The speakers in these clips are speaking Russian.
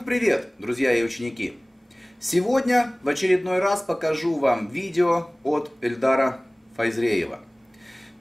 Салют, привет, друзья и ученики! Сегодня в очередной раз покажу вам видео от Эльдара Файзреева.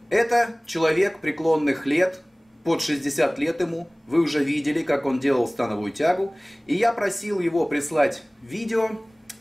Это человек преклонных лет, под 60 лет ему. Вы уже видели, как он делал становую тягу. И я просил его прислать видео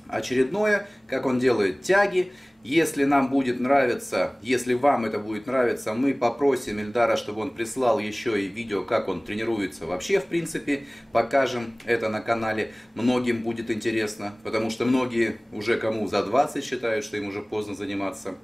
очередное, как он делает тяги. Если нам будет нравиться, если вам это будет нравиться, мы попросим Ильдара, чтобы он прислал еще и видео, как он тренируется. Вообще, в принципе, покажем это на канале. Многим будет интересно, потому что многие уже кому за 20 считают, что им уже поздно заниматься.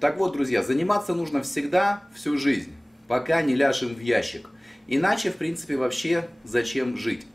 Так вот, друзья, заниматься нужно всегда, всю жизнь, пока не ляжем в ящик. Иначе, в принципе, вообще зачем жить?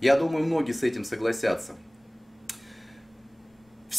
Я думаю, многие с этим согласятся.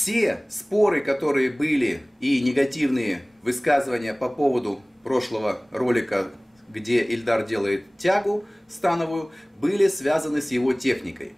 Все споры, которые были, и негативные высказывания по поводу прошлого ролика, где Ильдар делает тягу становую, были связаны с его техникой.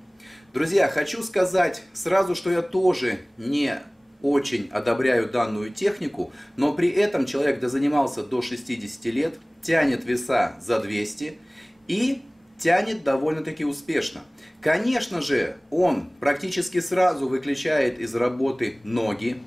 Друзья, хочу сказать сразу, что я тоже не очень одобряю данную технику, но при этом человек дозанимался до 60 лет, тянет веса за 200 и тянет довольно-таки успешно. Конечно же, он практически сразу выключает из работы ноги,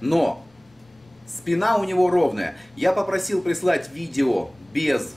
но спина у него ровная. Я попросил прислать видео без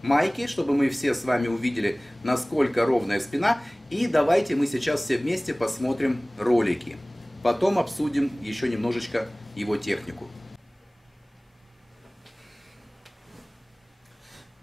майки, чтобы мы все с вами увидели, насколько ровная спина. И давайте мы сейчас все вместе посмотрим ролики. Потом обсудим еще немножечко его технику.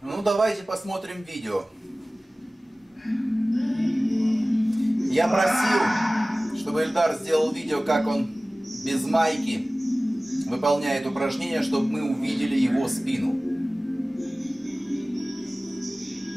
Ну, давайте посмотрим видео. Я просил, чтобы Эльдар сделал видео, как он без майки выполняет упражнение, чтобы мы увидели его спину.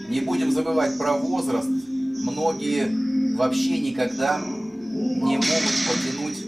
Не будем забывать про возраст. Многие вообще никогда не могут потянуть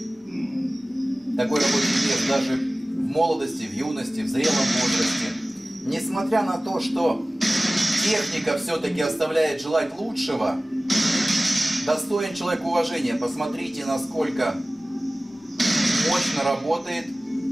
такой рабочий вес даже в молодости, в юности, в зрелом возрасте. Несмотря на то, что техника все-таки оставляет желать лучшего, достоин человек уважения. Посмотрите, насколько мощно работает,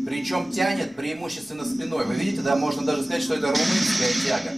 причем тянет преимущественно спиной. Вы видите, да, можно даже сказать, что это румынская тяга.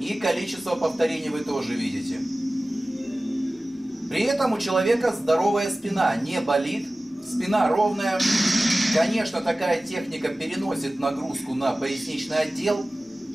И количество повторений вы тоже видите. При этом у человека здоровая спина, не болит, спина ровная. Конечно, такая техника переносит нагрузку на поясничный отдел,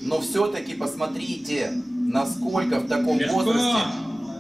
но все-таки посмотрите, насколько в таком возрасте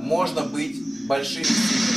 можно быть большим сильным.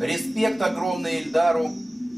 Респект огромный Ильдару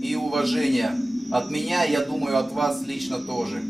и уважение. От меня, я думаю, от вас лично тоже.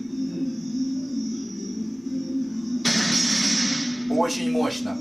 Очень мощно.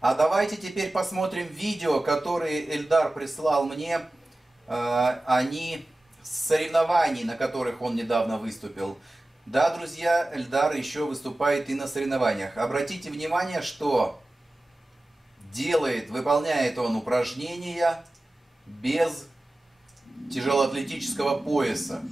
А давайте теперь посмотрим видео, которые Эльдар прислал мне. Э, они соревнований, на которых он недавно выступил. Да, друзья, Эльдар еще выступает и на соревнованиях. Обратите внимание, что делает, выполняет он упражнения без тяжелоатлетического пояса.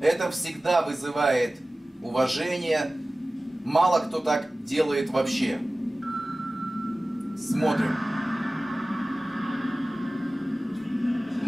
Это всегда вызывает уважение. Мало кто так делает вообще. Смотрим.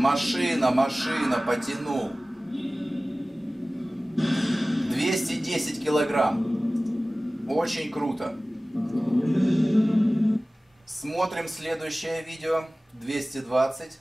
Машина, машина, потянул. 210 килограмм. Очень круто. Смотрим следующее видео. 220.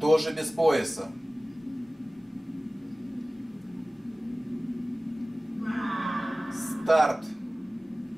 Тоже без пояса. Старт.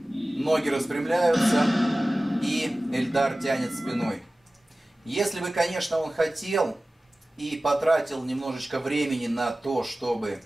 Ноги распрямляются. И Эльдар тянет спиной. Если бы, конечно, он хотел и потратил немножечко времени на то, чтобы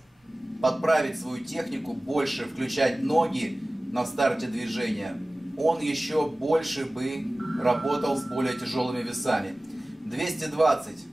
подправить свою технику, больше включать ноги на старте движения, он еще больше бы работал с более тяжелыми весами. 220.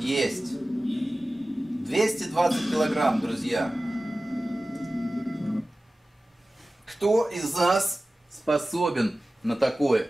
Есть. 220 килограмм, друзья. Кто из нас способен на такое?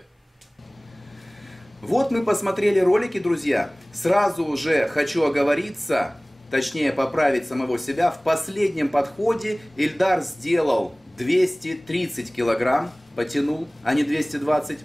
Вот мы посмотрели ролики, друзья. Сразу уже хочу оговориться, точнее поправить самого себя. В последнем подходе Ильдар сделал 230 килограмм, потянул, а не 220.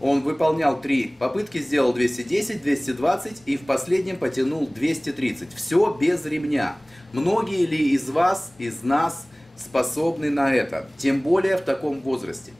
Он выполнял три попытки, сделал 210, 220 и в последнем потянул 230. Все без ремня. Многие ли из вас, из нас способны на это, тем более в таком возрасте.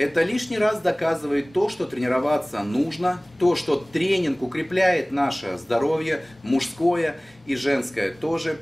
Это лишний раз доказывает то, что тренироваться нужно, то, что тренинг укрепляет наше здоровье, мужское и женское тоже.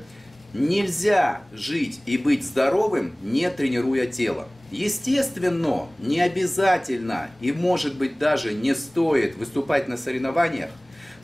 Нельзя жить и быть здоровым, не тренируя тело. Естественно, не обязательно и может быть даже не стоит выступать на соревнованиях,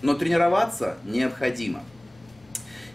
но тренироваться необходимо.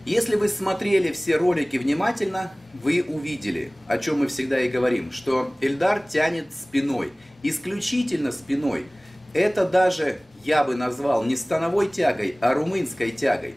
Если вы смотрели все ролики внимательно, вы увидели, о чем мы всегда и говорим, что Эльдар тянет спиной, исключительно спиной. Это даже я бы назвал не становой тягой, а румынской тягой.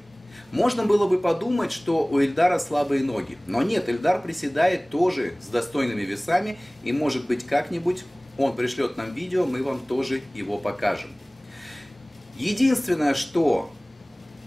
Можно было бы подумать, что у Эльдара слабые ноги. Но нет, Эльдар приседает тоже с достойными весами. И может быть как-нибудь он пришлет нам видео, мы вам тоже его покажем. Единственное, что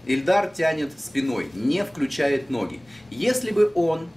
Ильдар тянет спиной, не включает ноги. Если бы он,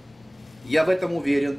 я в этом уверен,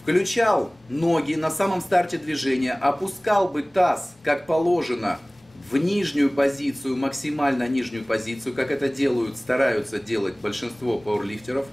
включал ноги на самом старте движения, опускал бы таз, как положено, в нижнюю позицию, максимально нижнюю позицию, как это делают, стараются делать большинство пауэрлифтеров.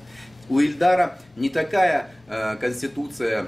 У Ильдара не такая э, конституция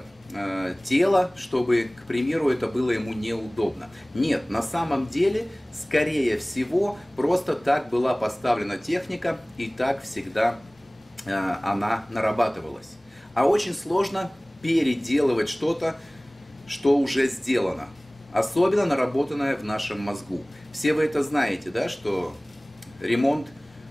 тело, чтобы, к примеру, это было ему неудобно. Нет, на самом деле, скорее всего, просто так была поставлена техника и так всегда э, она нарабатывалась. А очень сложно переделывать что-то, что уже сделано. Особенно наработанное в нашем мозгу. Все вы это знаете, да, что ремонт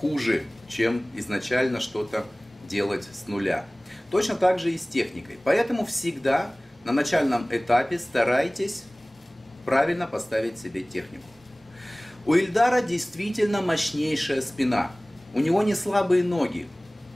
хуже, чем изначально что-то делать с нуля. Точно так же и с техникой. Поэтому всегда на начальном этапе старайтесь правильно поставить себе технику. У Ильдара действительно мощнейшая спина. У него не слабые ноги.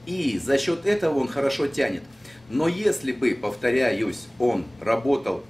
И за счет этого он хорошо тянет. Но если бы, повторяюсь, он работал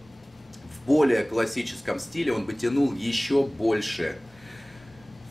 в более классическом стиле, он бы тянул еще больше.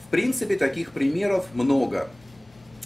В принципе, таких примеров много.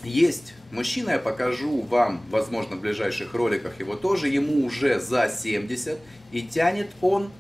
Есть мужчина, я покажу вам, возможно, в ближайших роликах его тоже, ему уже за 70, и тянет он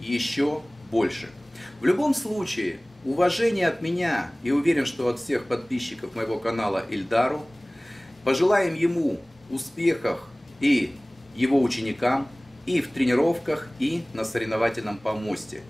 еще больше. В любом случае, уважение от меня и уверен, что от всех подписчиков моего канала Ильдару. Пожелаем ему успехов и его ученикам, и в тренировках, и на соревновательном помосте.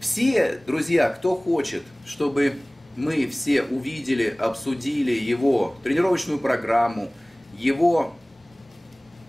Все, друзья, кто хочет, чтобы мы все увидели, обсудили его тренировочную программу, его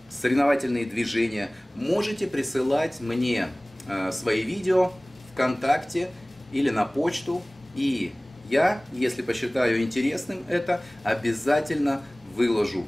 соревновательные движения, можете присылать мне э, свои видео ВКонтакте или на почту. И я, если посчитаю интересным это, обязательно выложу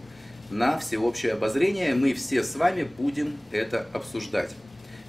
на всеобщее обозрение. Мы все с вами будем это обсуждать.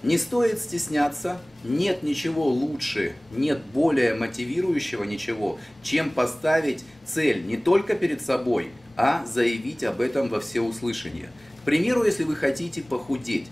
Не стоит стесняться, нет ничего лучше, нет более мотивирующего ничего, чем поставить цель не только перед собой, а заявить об этом во всеуслышание. К примеру, если вы хотите похудеть,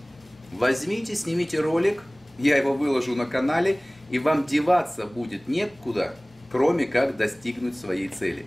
возьмите, снимите ролик, я его выложу на канале, и вам деваться будет некуда, кроме как достигнуть своей цели.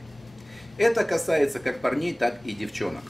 Это касается как парней, так и девчонок.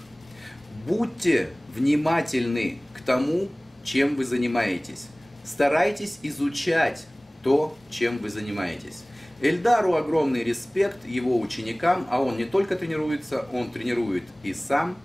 Будьте внимательны к тому, чем вы занимаетесь. Старайтесь изучать то, чем вы занимаетесь. Эльдару огромный респект его ученикам, а он не только тренируется, он тренирует и сам.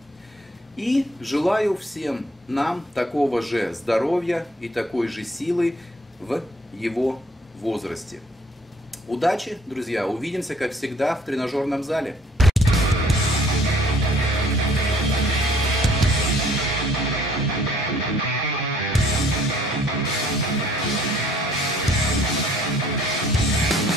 И желаю всем нам такого же здоровья и такой же силы в его возрасте. Удачи, друзья! Увидимся, как всегда, в тренажерном зале.